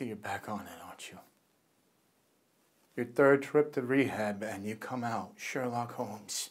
see you're back on it, aren't you? Your third trip to rehab and you come out Sherlock Holmes.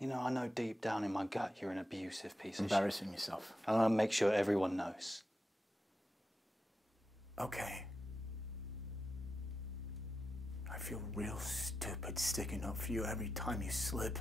You know, I know deep down in my gut you're an abusive piece of shit. Embarrassing yourself. And I'll make sure everyone knows. Okay. I feel real stupid sticking up for you every time you slip.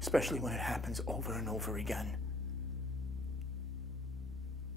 Especially when it happens over and over again.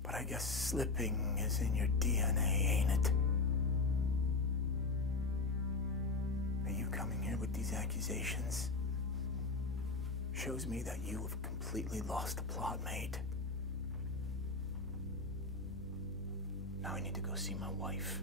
But I guess slipping is in your DNA, ain't it? Are you coming here with these accusations? Shows me that you have completely lost the plot, mate. Now I need to go see my wife.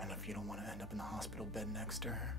And if you don't want to end up in the hospital bed next to her,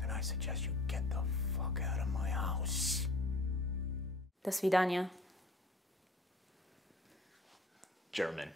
then I suggest you get the fuck out of my house. Do svidania. German.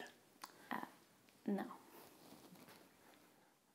No.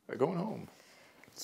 We're going home.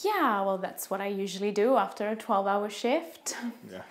Yeah, well, that's what I usually do after a 12 hour shift. Yeah.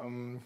um,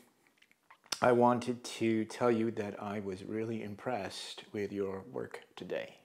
I wanted to tell you that I was really impressed with your work today.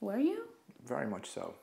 Were you? Very much so.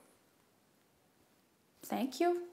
Thank you.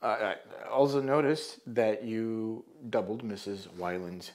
I I also noticed that you doubled Mrs. Wyland's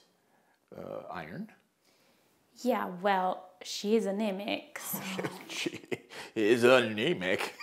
uh, iron. Yeah, well, she is anemic. So. She is anemic.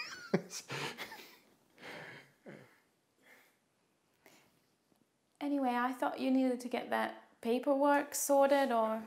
anyway, I thought you needed to get that paperwork sorted or.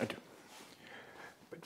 I do. But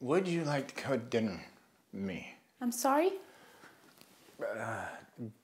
would you like to go to dinner with me? I'm sorry?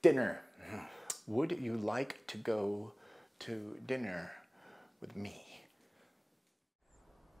Dinner. Would you like to go to dinner with me?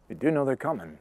You do know they're coming.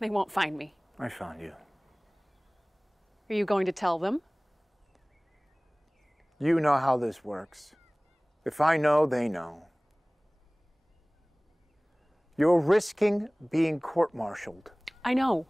They won't find me. I found you. Are you going to tell them? You know how this works. If I know, they know. You're risking being court martialed. I know.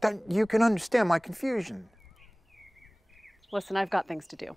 Then you can understand my confusion. Listen, I've got things to do.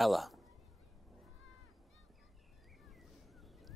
Ella.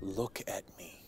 Look at me.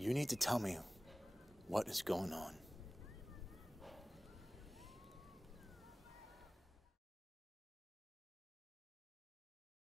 You need to tell me what is going on.